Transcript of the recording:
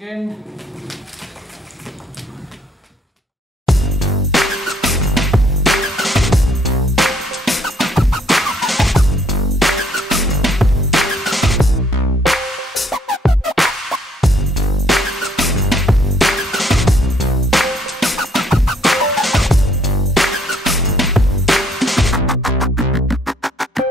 Game